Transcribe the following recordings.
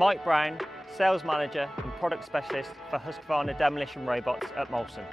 Mike Brown, Sales Manager and Product Specialist for Husqvarna Demolition Robots at Molson.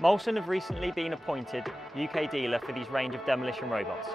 Molson have recently been appointed UK dealer for these range of demolition robots.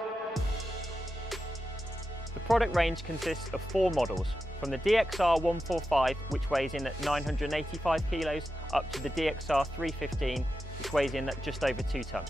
The product range consists of four models, from the DXR 145, which weighs in at 985 kilos, up to the DXR 315, which weighs in at just over two tonne.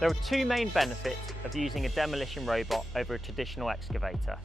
There are two main benefits of using a demolition robot over a traditional excavator,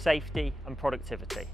safety and productivity.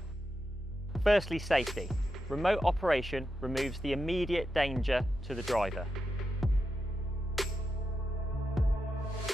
Firstly, safety. Remote operation removes the immediate danger to the driver.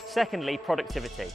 Secondly, productivity.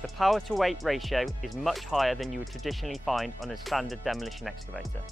The power to weight ratio is much higher than you would traditionally find on a standard demolition excavator.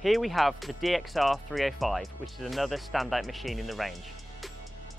Here we have the DXR 305, which is another standout machine in the range.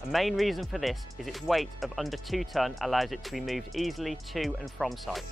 A main reason for this is its weight of under 2 tonne allows it to be moved easily to and from site.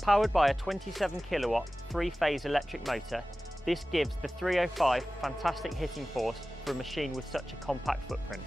Powered by a 27 kilowatt three-phase electric motor, this gives the 305 fantastic hitting force for a machine with such a compact footprint.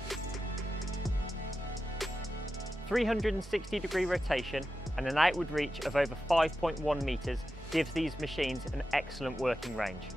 360 degree rotation and an outward reach of over 5.1 metres gives these machines an excellent working range.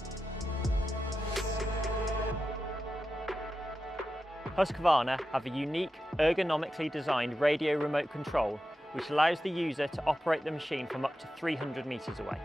Husqvarna have a unique, ergonomically designed radio remote control which allows the user to operate the machine from up to 300 metres away.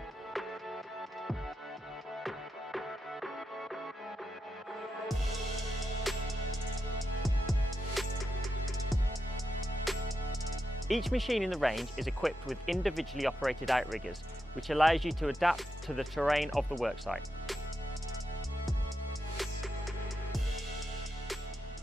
Each machine in the range is equipped with individually operated outriggers, which allows you to adapt to the terrain of the worksite.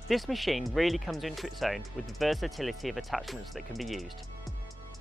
This machine really comes into its own with the versatility of attachments that can be used.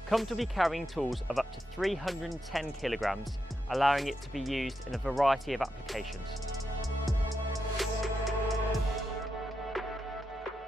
Comfortably carrying tools of up to 310 kilograms, allowing it to be used in a variety of applications.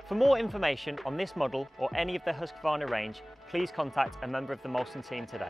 For more information on this model or any of the Husqvarna range, please contact a member of the Molson team today.